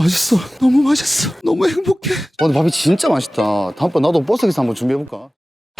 맛있어. 너무 맛있어. 너무 행복해. 오늘 밥이 진짜 맛있다. 다음번 나도 버스 기사 한번 준비해볼까?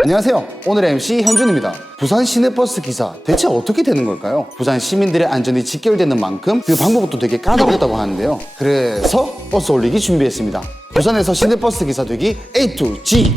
안녕하세요. 오늘의 MC 현준입니다. 부산 시내버스 기사 대체 어떻게 되는 걸까요? 부산 시민들의 안전이 직결되는 만큼 그 방법도 되게 까다롭다고 하는데요. 그래서 버스 올리기 준비했습니다. 부산에서 시내버스 기사 되기 A to G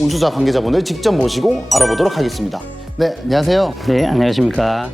운수자 관계자분을 직접 모시고 알아보도록 하겠습니다. 네, 안녕하세요. 네, 안녕하십니까.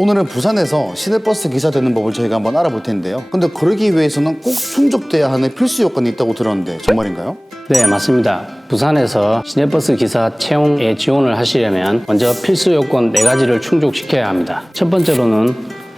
오늘은 부산에서 시내버스 기사 되는 법을 저희가 한번 알아볼 텐데요. 근데 그러기 위해서는 꼭 충족돼야 하는 필수 요건이 있다고 들었는데 정말인가요? 네, 맞습니다. 부산에서 시내버스 기사 채용에 지원을 하시려면 먼저 필수 요건 네 가지를 충족시켜야 합니다. 첫 번째로는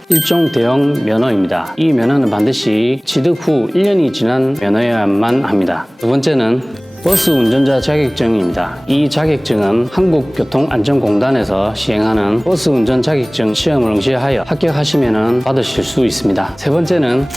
일종 대형 면허입니다. 이 면허는 반드시 취득 후 1년이 지난 면허여야만 합니다. 두 번째는 버스 운전자 자격증입니다. 이 자격증은 한국교통안전공단에서 시행하는 버스 운전 자격증 시험을 응시하여 합격하시면 받으실 수 있습니다. 세 번째는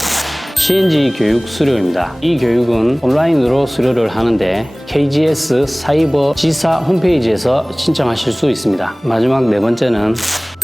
CNG 교육 수료입니다. 이 교육은 온라인으로 수료를 하는데 KGS 사이버 지사 홈페이지에서 신청하실 수 있습니다. 마지막 네 번째는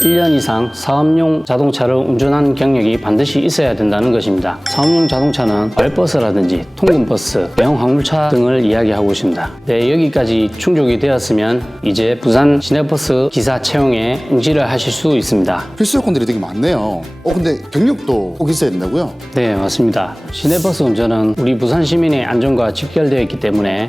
1년 이상 사업용 자동차를 운전한 경력이 반드시 있어야 된다는 것입니다. 사업용 자동차는 발버스라든지 통근버스, 대형 화물차 등을 이야기하고 있습니다. 네, 여기까지 충족이 되었으면 이제 부산 시내버스 기사 채용에 응시를 하실 수 있습니다. 필수 요건들이 되게 많네요. 어 근데 경력도 꼭 있어야 된다고요? 네, 맞습니다. 시내버스 운전은 우리 부산 시민의 안전과 직결되어 있기 때문에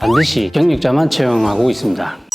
반드시 경력자만 채용하고 있습니다.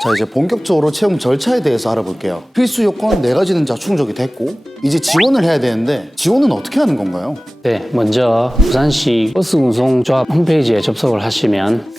자 이제 본격적으로 채용 절차에 대해서 알아볼게요. 필수 요건 네 가지는 다 충족이 됐고 이제 지원을 해야 되는데 지원은 어떻게 하는 건가요? 네, 먼저 부산시 버스 운송조합 홈페이지에 접속을 하시면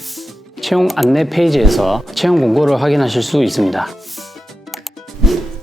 채용 안내 페이지에서 채용 공고를 확인하실 수 있습니다.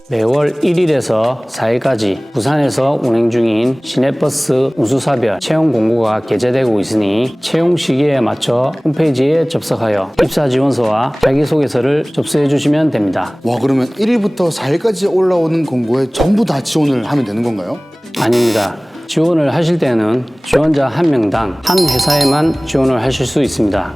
매월 1일에서 4일까지 부산에서 운행 중인 시내버스 우수사별 채용 공고가 게재되고 있으니 채용 시기에 맞춰 홈페이지에 접속하여 입사 지원서와 자기소개서를 접수해 주시면 됩니다. 와 그러면 1일부터 4일까지 올라오는 공고에 전부 다 지원을 하면 되는 건가요? 아닙니다. 지원을 하실 때는 지원자 한 명당 한 회사에만 지원을 하실 수 있습니다.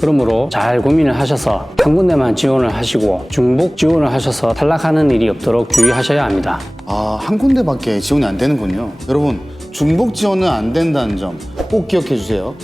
그러므로 잘 고민을 하셔서 한 군데만 지원을 하시고 중복 지원을 하셔서 탈락하는 일이 없도록 주의하셔야 합니다. 아 한 군데밖에 지원이 안 되는군요. 여러분 중복 지원은 안 된다는 점 꼭 기억해 주세요.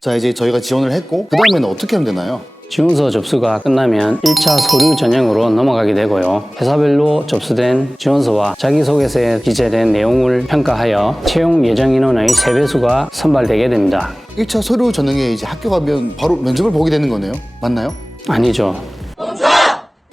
자 이제 저희가 지원을 했고 그 다음에는 어떻게 하면 되나요? 지원서 접수가 끝나면 1차 서류 전형으로 넘어가게 되고요. 회사별로 접수된 지원서와 자기소개서에 기재된 내용을 평가하여 채용 예정 인원의 3배수가 선발되게 됩니다. 1차 서류 전형에 이제 학교 가면 바로 면접을 보게 되는 거네요. 맞나요? 아니죠.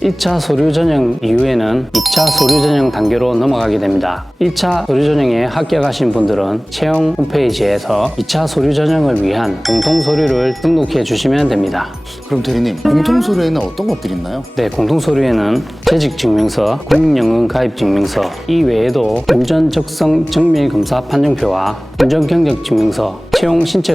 1차 서류 전형 이후에는 2차 서류 전형 단계로 넘어가게 됩니다. 1차 서류 전형에 합격하신 분들은 채용 홈페이지에서 2차 서류 전형을 위한 공통 서류를 등록해 주시면 됩니다. 그럼 대리님 공통 서류에는 어떤 것들이 있나요? 네, 공통 서류에는 재직 증명서, 국민연금 가입 증명서, 이 외에도 운전 적성 정밀 검사 판정표와 운전 경력 증명서, 채용 신체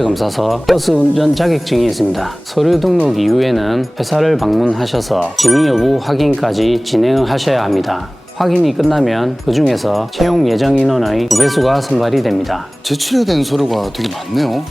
검사서, 버스 운전 자격증이 있습니다. 서류 등록 이후에는 회사를 방문하셔서 진위 여부 확인까지 진행을 하셔야 합니다. 확인이 끝나면 그 중에서 채용 예정 인원의 두 배수가 선발이 됩니다. 제출해야 되는 서류가 되게 많네요.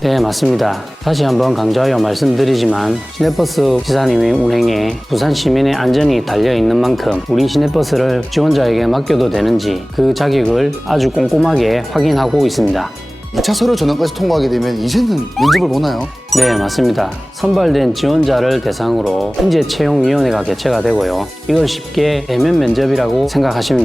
네, 맞습니다. 다시 한번 강조하여 말씀드리지만 시내버스 기사님의 운행에 부산 시민의 안전이 달려 있는 만큼 우리 시내버스를 지원자에게 맡겨도 되는지 그 자격을 아주 꼼꼼하게 확인하고 있습니다. 2차 서류 전형까지 통과하게 되면 이제는 면접을 보나요? 네, 맞습니다. 선발된 지원자를 대상으로 인재 채용위원회가 개최가 되고요. 이걸 쉽게 대면 면접이라고 생각하시면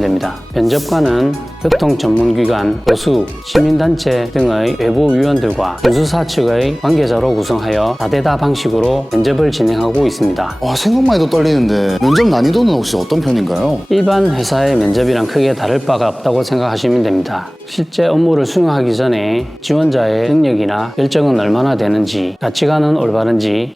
됩니다. 면접관은 교통 전문기관, 교수, 시민단체 등의 외부 위원들과 운수사 측의 관계자로 구성하여 다대다 방식으로 면접을 진행하고 있습니다. 와 생각만 해도 떨리는데 면접 난이도는 혹시 어떤 편인가요? 일반 회사의 면접이랑 크게 다를 바가 없다고 생각하시면 됩니다. 실제 업무를 수행하기 전에 지원자의 능력이나 열정은 얼마나 되는지, 가치관은 올바른지,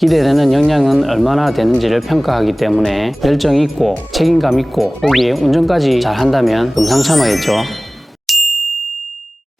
기대되는 역량은 얼마나 되는지를 평가하기 때문에 열정 있고 책임감 있고 거기에 운전까지 잘 한다면 금상첨화겠죠.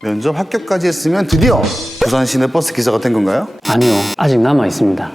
면접 합격까지 했으면 드디어 부산 시내 버스 기사가 된 건가요? 아니요, 아직 남아 있습니다.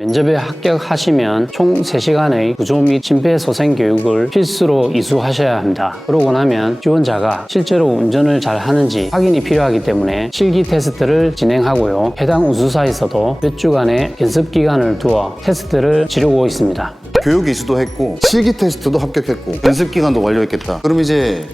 면접에 합격하시면 총 3시간의 구조 및 심폐소생 교육을 필수로 이수하셔야 합니다. 그러고 나면 지원자가 실제로 운전을 잘 하는지 확인이 필요하기 때문에 실기 테스트를 진행하고요. 해당 우수사에서도 몇 주간의 연습 기간을 두어 테스트를 치르고 있습니다. 교육 이수도 했고 실기 테스트도 합격했고 연습 기간도 완료했겠다. 그럼 이제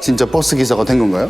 진짜 버스 기사가 된 건가요?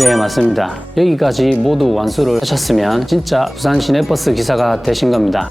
네, 맞습니다. 여기까지 모두 완수를 하셨으면 진짜 부산 시내버스 기사가 되신 겁니다.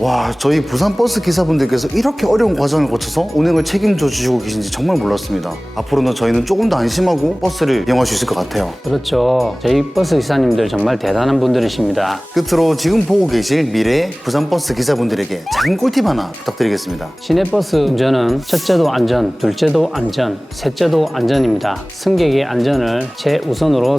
와, 저희 부산 버스 기사분들께서 이렇게 어려운 과정을 거쳐서 운행을 책임져 주시고 계신지 정말 몰랐습니다. 앞으로는 저희는 조금 더 안심하고 버스를 이용할 수 있을 것 같아요. 그렇죠. 저희 버스 기사님들 정말 대단한 분들이십니다. 끝으로 지금 보고 계실 미래 부산 버스 기사분들에게 작은 꿀팁 하나 부탁드리겠습니다. 시내버스 운전은 첫째도 안전, 둘째도 안전, 셋째도 안전입니다. 승객의 안전을 최우선으로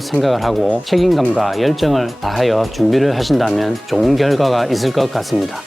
생각을 하고 책임감과 열정을 다하여 준비를 하신다면 좋은 결과가 있을 것 같습니다.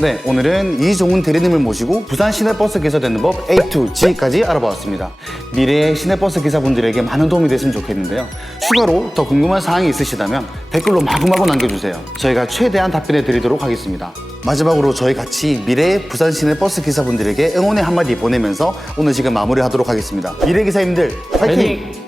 네, 오늘은 이종훈 대리님을 모시고 부산 시내버스 기사 되는 법 A to G까지 알아보았습니다. 미래의 시내버스 기사분들에게 많은 도움이 됐으면 좋겠는데요. 추가로 더 궁금한 사항이 있으시다면 댓글로 마구마구 남겨주세요. 저희가 최대한 답변해 드리도록 하겠습니다. 마지막으로 저희 같이 미래의 부산 시내버스 기사분들에게 응원의 한마디 보내면서 오늘 시간 마무리하도록 하겠습니다. 미래 기사님들 파이팅! 파이팅!